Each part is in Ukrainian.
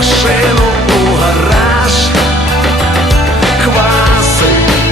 машину у гараж. Кваси,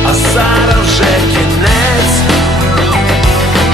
а зараз вже кінець.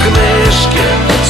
Книжки,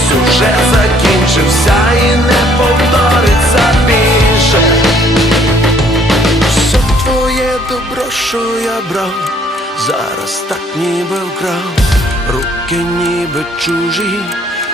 сюжет закінчився і не повториться більше. Все твоє добро, що я брав, зараз так ніби вкрав, руки ніби чужі,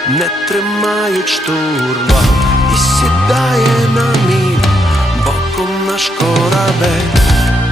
не тримають штурва і мій наш корабель,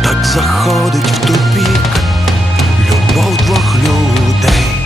так заходить в тупік любов двох людей.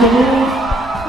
Тому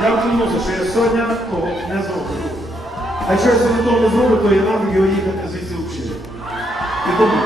я вклонуся, що я сьогодні того не зроблю. А якщо я сьогодні того не зроблю, то я навик його їхати звідси взагалі. І тому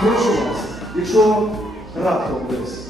прошу вас, якщо раптом десь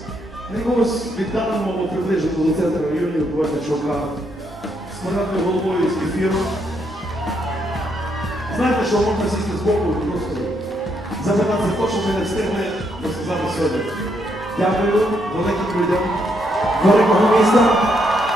на якомусь віддаленому або приближеному до центру районі буваєте чувака з головою з кефіром, Знаєте, що можна сісти з боку і просто запитати за те, що ми не встигли розказати сьогодні. Дякую великим людям великого міста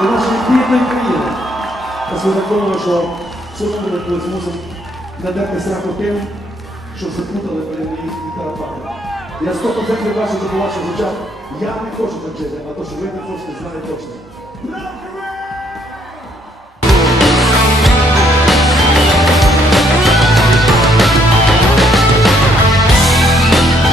і нашої бідної країни. Усвідомлено, що суд буде колись надати страху тим, що запутали перед мої тарапати. Я сто процентів бачу, що по ваших очах я не хочу так жити, а то, що ви не хочете, знаю точно.